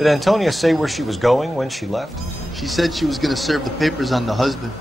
Did Antonia say where she was going when she left? She said she was going to serve the papers on the husband.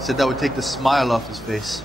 Said that would take the smile off his face.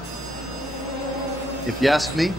If you ask me,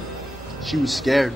she was scared.